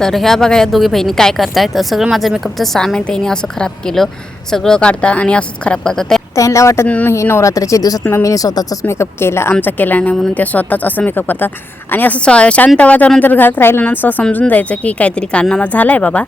तर ह्या बघा या दोघी बहिणी काय करतायत? तर सगळं माझं मेकअपचं सामान त्यांनी असं खराब केलं. सगळं काढता आणि असंच खराब करतात त्यांना वाटत नाही नवरात्रीच्या दिवसात मग मी स्वतःचाच मेकअप केला आमचा केला नाही म्हणून ते स्वतःच असं मेकअप करतात. आणि असं स्वा शांत वातावरण जर घरात राहिलं ना असं समजून जायचं की काहीतरी कारनामा झाला आहे बाबा.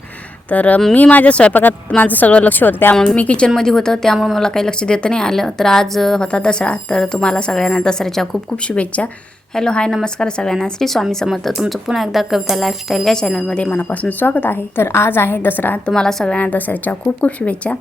तर मी माझ्या स्वयंपाकात माझं सगळं लक्ष होतं त्यामुळे मी किचनमध्ये होतं त्यामुळे मला काही लक्ष देत नाही आलं. तर आज होता दसरा तर तुम्हाला सगळ्यांना दसऱ्याच्या खूप खूप शुभेच्छा. हॅलो हाय नमस्कार सगळ्यांना. श्री स्वामी समर्थ तुमचं पुन्हा एकदा कविता लाईफस्टाईल या चॅनलमध्ये मनापासून स्वागत आहे. तर आज आहे दसरा तुम्हाला सगळ्यांना दसऱ्याच्या खूप खूप शुभेच्छा.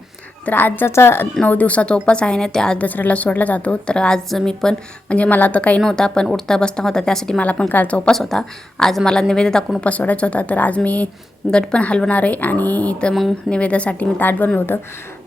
तर आजचा नऊ दिवसाचा उपास आहे ना ते आज दसऱ्याला सोडला जातो. तर आज मी पण म्हणजे मला तर काही नव्हता पण उठता बसता होता त्यासाठी मला पण कालचा उपास होता. आज मला निवेद्य दाखवून उपास सोडायचा होता. तर आज मी गट पण हलवणार आहे आणि इथं मग निवेद्यासाठी मी ताट बनवलं होतं.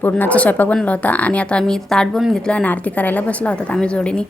पूर्णाचा स्वयंपाक बनला होता आणि आता मी ताट बनवून घेतलं आणि आरती करायला बसला होता आम्ही जोडीने.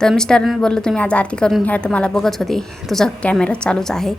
तर मिस्टरांना बोललो तुम्ही आज आरती करून घ्या तर मला बघत होती. तुझा कॅमेरा चालूच आहे.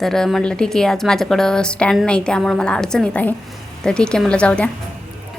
तर म्हटलं ठीक आहे आज माझ्याकडं स्टँड नाही त्यामुळं मला अडचण येत आहे. तर ठीक आहे म्हटलं जाऊ द्या.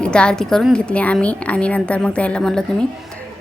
इथं आरती करून घेतली आम्ही. आणि नंतर मग त्याला म्हणलं तुम्ही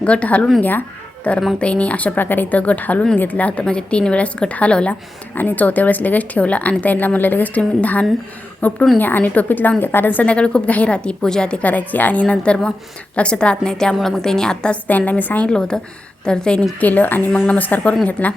गट हलवून घ्या. तर मग त्यांनी अशा प्रकारे इथं गट हलवून घेतला. तर म्हणजे तीन वेळेस गट हलवला आणि चौथ्या वेळेस लगेच ठेवला. आणि त्यांना म्हणलं लगेच तुम्ही धान उपटून घ्या आणि टोपीत लावून घ्या. कारण संध्याकाळी खूप घाई राहते पूजा ते करायची. आणि नंतर मग लक्षात राहत नाही. त्यामुळं मग त्यांनी आत्ताच त्यांना मी सांगितलं होतं. तर त्यांनी केलं आणि मग नमस्कार करून घेतला.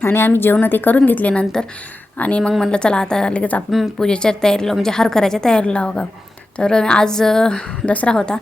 आणि आम्ही जेवणं ते करून घेतले नंतर आणि मग म्हणलं चला आता लगेच आपण पूजेच्या तयारीला म्हणजे हार करायच्या तयारीला लावा तर आज दसरा होता.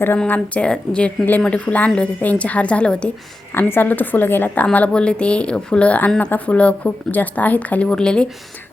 तर मग आमच्या जे लय मोठे फुलं आणले होते त्यांचे हार झाले होते. आम्ही चाललो होतो फुलं घ्यायला. तर आम्हाला बोलले ते फुलं आण नका फुलं खूप जास्त आहेत खाली उरलेले.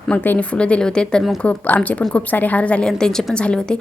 मग त्यांनी फुलं दिले होते. तर मग खूप आमचे पण खूप सारे हार झाले आणि त्यांचे पण झाले होते.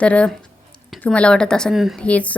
तर तुम्हाला वाटत असेल हेच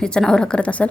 हिचा नवरा करत असेल.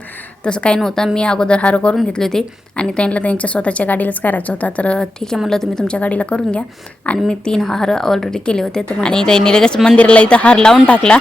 तसं काही नव्हतं. मी अगोदर हार करून घेतले होते आणि त्यांना त्यांच्या स्वतःच्या गाडीलाच करायचा होता. तर ठीक आहे म्हणलं तुम्ही तुमच्या गाडीला करून घ्या. आणि मी तीन हार ऑलरेडी केले होते. तर आणि त्यांनी लगेच मंदिराला इथं हार लावून टाकला.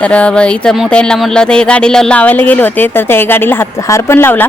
तर इथं मग त्यांना म्हटलं ते गाडीला लावायला गेले होते. तर त्या गाडीला हात हार पण लावला.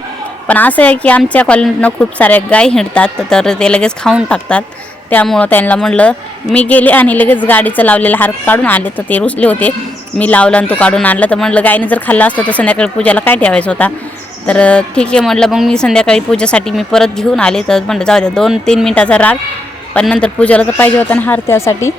पण असं आहे की आमच्या कॉलनीतनं खूप साऱ्या गाय हिंडतात. तर ते लगेच खाऊन टाकतात. त्यामुळं त्यांना म्हणलं मी गेले आणि लगेच गाडीचं लावलेलं हार काढून आले. तर ते रुसले होते. मी लावला आणि तो काढून आणला. तर म्हणलं गायने जर खाल्ला असतं तर संध्याकाळी पूजाला काय ठेवायचं होता? तर ठीक आहे म्हटलं मग मी संध्याकाळी पूजेसाठी मी परत घेऊन आले. तर म्हणलं जाऊ द्या दोन तीन मिनटाचा राग पण नंतर पूजाला तर पाहिजे होता ना हार त्यासाठी.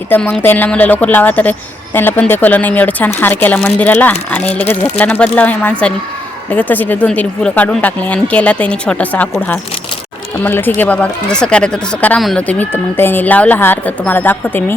इथं मग त्यांना म्हणलं लवकर लावा. तर त्यांना पण देखवलं नाही मी एवढं छान हार केला मंदिराला आणि लगेच घेतला ना बदलाव या माणसाने. लगेच तसे ते दोन तीन फुलं काढून टाकले आणि केला त्यांनी छोटासा आकूड हार. म्हणलं ठीक आहे बाबा जसं करायचं तसं करा म्हणलं तुम्ही तर मग त्यांनी लावला हार तर तुम्हाला दाखवते मी.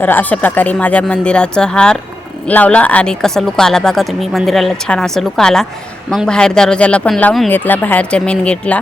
तर अशा प्रकारे माझ्या मंदिराचं हार लावला आणि कसा लुक आला बघा तुम्ही मंदिराला छान असं लुक आला. मग बाहेर दरवाजाला पण लावून घेतला बाहेरच्या मेन गेटला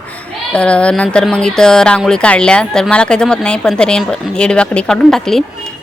तर नंतर मग इथं रांगोळी काढल्या. तर मला काही जमत नाही पण तरी एडवाकडी काढून टाकली.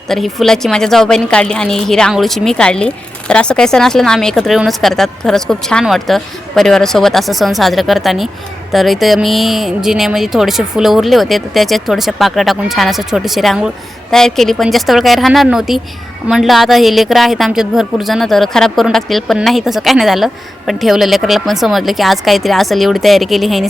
तर ही फुलाची माझ्या जाऊबाईने काढली आणि ही रांगोळीची मी काढली. तर असं काही सण असलं ना आम्ही एकत्र येऊनच करतात. खरंच खूप छान वाटतं परिवारासोबत असं सण साजरं करताना. तर इथं मी जिन्यामध्ये थोडेसे फुलं उरले होते तर त्याच्यात थोडंसं पाकळ्या टाकून छान असं छोटीशी रांगोळ तयार केली. पण जास्त वेळ काही राहणार नव्हती. म्हटलं आता हे लेकरं आहेत आमच्यात भरपूर जणं तर खराब करून टाकतील पण नाही तसं काही नाही झालं. पण ठेवलं लेकराला पण समजलं की आज काहीतरी असेल एवढी तयारी केली ह्यानी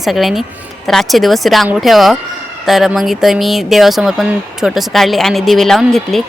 सगळ्यांनी. तर आजचे दिवस रांगोळ ठेवावं. तर मग इथं मी देवासमोर पण छोटंसं काढले आणि दिवे लावून घेतले.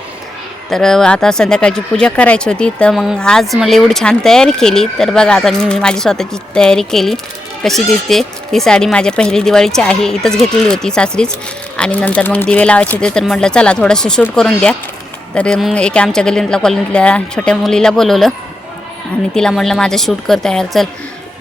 तर आता संध्याकाळची पूजा करायची होती तर मग आज मला एवढी छान तयारी केली. तर बघा आता मी माझी स्वतःची तयारी केली. कशी दिसते? ही साडी माझ्या पहिली दिवाळीची आहे इथंच घेतलेली होती सासरीच. आणि नंतर मग दिवे लावायचे होते तर म्हटलं चला थोडंसं शूट करून द्या. तर मग एक आमच्या गल्लीतल्या कॉलनीतल्या छोट्या मुलीला बोलवलं. आणि तिला म्हटलं माझं शूट कर तयार चल.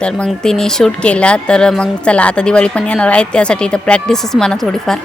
तर मग तिने शूट केला. तर मग चला आता दिवाळी पण येणार आहे त्यासाठी इथं प्रॅक्टिसच म्हणा थोडीफार.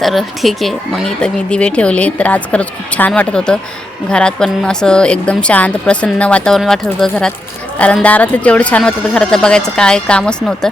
तर ठीक आहे. मग इथं मी दिवे ठेवले. तर आज खरंच खूप छान वाटत होतं. घरात पण असं एकदम शांत प्रसन्न वातावरण वाटत होतं घरात. कारण दारातच एवढं छान वाटत होतं. घरात बघायचं काय कामच नव्हतं.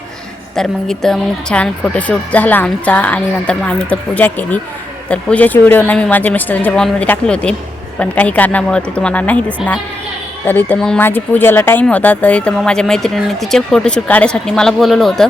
तर मग इथं मग छान फोटोशूट झाला आमचा आणि नंतर मग आम्ही तर पूजा केली. तर पूजेची व्हिडिओ ना मी माझ्या मिस्टरांच्या पाहुणमध्ये टाकले होते. पण काही कारणामुळं ते तुम्हाला नाही दिसणार. तर इथं मग माझी पूजेला टाईम होता. तर इथं मग माझ्या मैत्रिणीने तिचे फोटोशूट काढायसाठी मला बोलवलं होतं.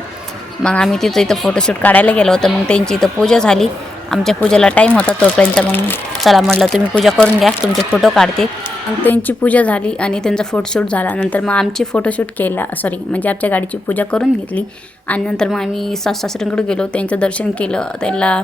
मग आम्ही तिथं इथं फोटोशूट काढायला गेलो होतो मग त्यांची इथं पूजा झाली. आमच्या पूजेला टाईम होता तोपर्यंत मग चला म्हटलं तुम्ही पूजा करून घ्या तुमचे फोटो काढते. मग त्यांची पूजा झाली आणि त्यांचा फोटोशूट झाला. नंतर मग आमची फोटोशूट केला सॉरी म्हणजे आमच्या गाडीची पूजा करून घेतली. आणि नंतर मग आम्ही सास सासऱ्यांकडे गेलो त्यांचं दर्शन केलं त्यांना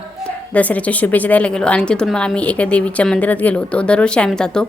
दसऱ्याच्या शुभेच्छा द्यायला गेलो. आणि तिथून मग आम्ही एका देवीच्या मंदिरात गेलो होतो. दरवर्षी आम्ही जातो.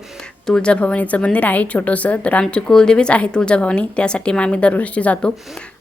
तुळजाभवानीचं मंदिर आहे छोटंसं तर आमची कुलदेवीच आहे तुळजाभवानी. त्यासाठी मग आम्ही दरवर्षी जातो.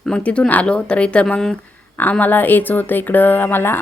मग तिथून आलो तर इथं मग आम्हाला यायचं होतं इकडं आम्हाला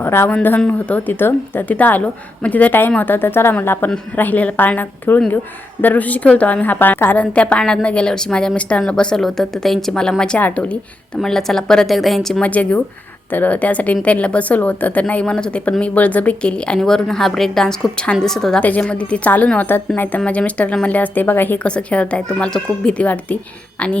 रावण दहन होतं तिथं. तर तिथं आलो. मग तिथं टाईम होता तर चला म्हटलं आपण राहिलेला पाळणा खेळून घेऊ. दरवर्षी खेळतो आम्ही हा पाळणा. कारण त्या पाळण्यात न गेल्या वर्षी माझ्या मिस्टरांना बसवलं होतं तर त्यांची मला मजा आठवली. तर म्हटलं चला परत एकदा यांची मजा घेऊ. तर त्यासाठी मी त्यांना बसवलं होतं. तर नाही म्हणत होते पण मी बळजबरी केली आणि वरून हा ब्रेक डान्स खूप छान दिसत होता. त्याच्यामध्ये ती चालू नव्हतात नाही तर माझ्या मिस्टरला म्हणले असते बघा हे कसं खेळत आहे तुम्हाला तर खूप भीती वाटते. आणि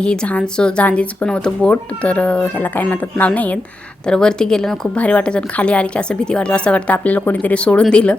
ही झांजचं झांजीचं पण होतं बोट तर ह्याला काय म्हणतात नाव नाही येत. तर वरती गेलं खूप भारी वाटायचं आणि खाली आली की असं भीती वाटतं असं वाटतं आपल्याला कोणीतरी सोडून दिलं.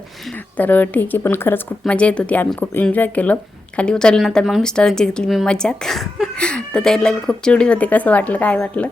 तर ठीक आहे पण खरंच खूप मजा येत होती. आम्ही खूप एन्जॉय केलं. खाली उतरल्यानंतर मग मिस्टरांची घेतली मी मजाक. तर त्यांना मी खूप चिडीत होते कसं वाटलं काय वाटलं.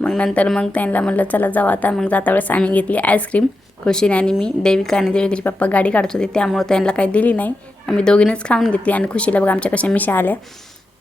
मग नंतर मग त्यांना म्हणलं चला जाऊ आता. मग जाता वेळेस आम्ही घेतली आईस्क्रीम. खुशीने आणि मी देविका आणि देविकाचे पप्पा गाडी काढत होते त्यामुळं त्यांना काही दिली नाही. आम्ही दोघींनीच खाऊन घेतली आणि खुशीला बघा आमच्या कशा मिशा आल्या.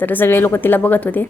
तर सगळे लोक तिला बघत होते.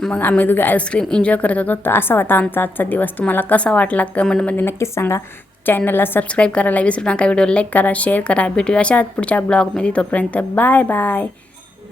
मग आम्ही दोघे आईस्क्रीम एन्जॉय करत होतो. तर असा होता आमचा आजचा दिवस. तुम्हाला कसा वाटला? कमेंटमध्ये नक्कीच सांगा. चॅनलला सबस्क्राईब करायला विसरू नका व्हिडिओ लाईक करा शेअर करा. भेटूया अशाच पुढच्या ब्लॉगमध्ये तोपर्यंत बाय बाय.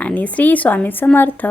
आणि श्री स्वामी समर्थ.